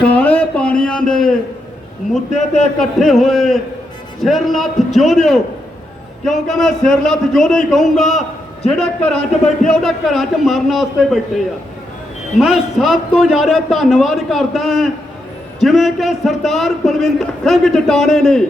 ਕਾਲੇ ਪਾਣੀਆਂ ਦੇ ਮੁੱਦੇ ਤੇ ਇਕੱਠੇ ਹੋਏ ਸਿਰ ਲੱਥ ਜੋਧਿਓ ਕਿਉਂਕਿ ਮੈਂ ਸਿਰ ਲੱਥ ਜੋਧੇ ਹੀ ਕਹੂੰਗਾ ਜਿਹੜੇ ਘਰਾਂ 'ਚ ਬੈਠੇ ਆ, ਉਹਦੇ ਘਰਾਂ 'ਚ ਮਰਨ ਵਾਸਤੇ ਬੈਠੇ ਆ। ਮੈਂ ਸਭ ਤੋਂ ਜ਼ਿਆਦਾ ਧੰਨਵਾਦ ਕਰਦਾ ਜਿਵੇਂ ਕਿ ਸਰਦਾਰ ਬਲਵਿੰਦਰ ਸਿੰਘ ਜਟਾਣੇ ਨੇ।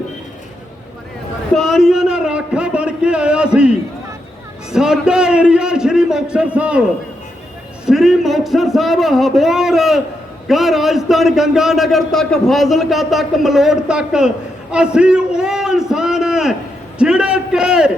ਪਾਣੀਆਂ ਦਾ ਰਾਖਾ ਬਣ ਕੇ ਆਇਆ ਸੀ। ਸਾਡਾ ਏਰੀਆ ਸ਼੍ਰੀ ਮੁਕਤਸਰ ਸਾਹਿਬ। ਸ੍ਰੀ ਮੁਕਤਸਰ ਸਾਹਿਬ ਹਬੋਰ ਕਾ ਰਾਜਸਥਾਨ ਗੰਗਾ ਨਗਰ ਤੱਕ, ਫਾਜ਼ਿਲਕਾ ਤੱਕ ਮਲੋੜ ਤੱਕ, ਅਸੀਂ ਉਹ ਇਨਸਾਨ ਹੈ ਜਿਹੜੇ ਕਿ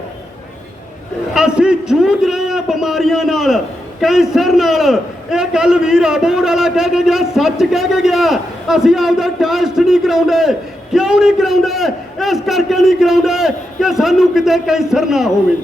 ਅਸੀਂ ਜੂਝ ਰਹੇ ਹਾਂ ਬਿਮਾਰੀਆਂ ਨਾਲ, ਕੈਂਸਰ ਨਾਲ। ਇਹ ਗੱਲ ਵੀਰ ਅਬੋਰ ਵਾਲਾ ਕਹਿ ਕੇ ਗਿਆ, ਸੱਚ ਕਹਿ ਕੇ ਗਿਆ। ਅਸੀਂ ਆਪਦਾ ਟੈਸਟ ਨਹੀਂ ਕਰਾਉਂਦੇ। ਕਿਉਂ ਨਹੀਂ ਕਰਾਉਂਦੇ? ਇਸ ਕਰਕੇ ਨਹੀਂ ਕਰਾਉਂਦੇ ਕਿ ਸਾਨੂੰ ਕਿਤੇ ਕੈਂਸਰ ਨਾ ਹੋਵੇ।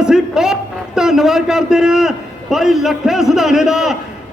ਅਸੀਂ ਬਹੁਤ ਧੰਨਵਾਦ ਕਰਦੇ ਹਾਂ ਭਾਈ ਲੱਖੇ ਸਿਧਾਣੇ ਦਾ,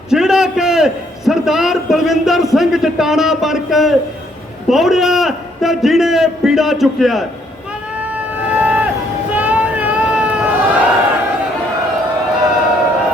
ਜਿਹੜਾ ਕਿ ਸਰਦਾਰ ਬਲਵਿੰਦਰ ਸਿੰਘ ਜਟਾਣਾ ਬਣ ਕੇ ਬੌੜਿਆ ਤੇ ਜਿਹਨੇ ਪੀੜਾ ਚੁੱਕਿਆ।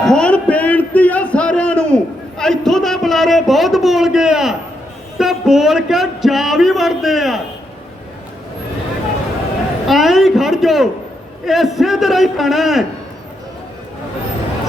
ਹੁਣ ਬੇਨਤੀ ਆ ਸਾਰਿਆਂ ਨੂੰ, ਇੱਥੋਂ ਦਾ ਬੁਲਾਰੇ ਬਹੁਤ ਬੋਲ ਗਏ ਆ, ਤੇ ਬੋਲ ਕੇ ਜਾ ਵੀ ਵੜਦੇ ਆ। ਆਈ ਖੜ ਜੋ ਇਸੇ ਤਰ੍ਹਾਂ ਹੀ ਖਾਣਾ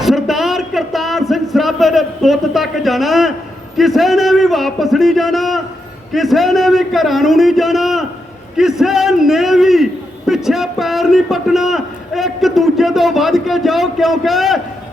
ਸਰਦਾਰ ਕਰਤਾਰ ਸਿੰਘ ਤੱਕ ਜਾਣਾ, ਕਿਸੇ ਨੇ ਵੀ ਵਾਪਸ ਨਹੀਂ ਜਾਣਾ, ਕਿਸੇ ਨੇ ਵੀ ਘਰਾਂ ਨੂੰ ਨਹੀਂ ਜਾਣਾ, ਕਿਸੇ ਨੇ ਵੀ ਪਿੱਛੇ ਪੈਰ ਨਹੀਂ ਪਟਣਾ, ਇੱਕ ਦੂਜੇ ਤੋਂ ਵੱਧ ਕੇ ਜਾਓ, ਕਿਉਂਕਿ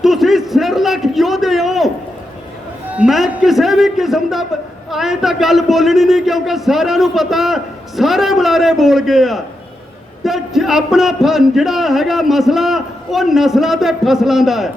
ਤੁਸੀਂ ਸਿਰ ਯੋਧੇ ਹੋ। ਮੈਂ ਕਿਸੇ ਵੀ ਕਿਸਮ ਦਾ ਐ ਤਾਂ ਗੱਲ ਬੋਲਣੀ ਨਹੀਂ, ਕਿਉਂਕਿ ਸਾਰਿਆਂ ਨੂੰ ਪਤਾ, ਸਾਰੇ ਬੁਲਾਰੇ ਬੋਲ ਗਏ ਆ। ਤੇ ਆਪਣਾ ਜਿਹੜਾ ਹੈਗਾ ਮਸਲਾ, ਉਹ ਨਸਲਾਂ ਤੇ ਫਸਲਾਂ ਦਾ ਹੈ।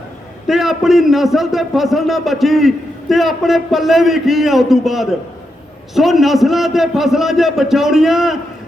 ਤੇ ਆਪਣੀ ਨਸਲ ਤੇ ਫਸਲ ਨਾ ਬਚੀ ਤੇ ਆਪਣੇ ਪੱਲੇ ਵੀ ਕੀ ਆ ਉਸ ਤੋਂ ਬਾਅਦ? ਸੋ ਨਸਲਾਂ ਤੇ ਫਸਲਾਂ ਜੇ ਬਚਾਉਣੀਆਂ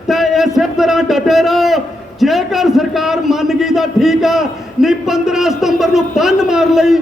ਤੇ ਇਸੇ ਤਰ੍ਹਾਂ ਡਟੇ ਰਹੋ। ਜੇਕਰ ਸਰਕਾਰ ਮੰਨ ਗਈ ਤਾਂ ਠੀਕ ਆ, ਨਹੀਂ 15 ਸਤੰਬਰ ਨੂੰ ਬੰਨ ਮਾਰ ਲਈ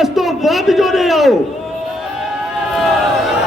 ਇਸ ਤੋਂ ਵੱਧ ਜੋੜੇ ਆਓ।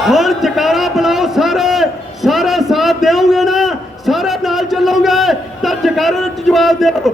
ਹੁਣ ਜਕਾਰਾ ਬੁਲਾਓ ਸਾਰੇ ਸਾਰੇ ਸਾਥ ਦੇਵੋਗੇ ਨਾ, ਸਾਰੇ ਨਾਲ ਚੱਲੋਗੇ, ਤਾਂ ਜਕਾਰੇ ਨੂੰ ਜਵਾਬ ਦਿਓ।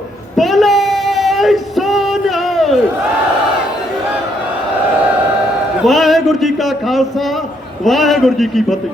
ਵਾਹਿਗੁਰੂ ਜੀ ਕਾ ਖਾਲਸਾ ਵਾਹਿਗੁਰੂ ਜੀ ਕੀ ਫਤਿਹ।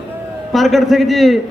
ਪ੍ਰਗਟ ਸਿੰਘ ਜੀ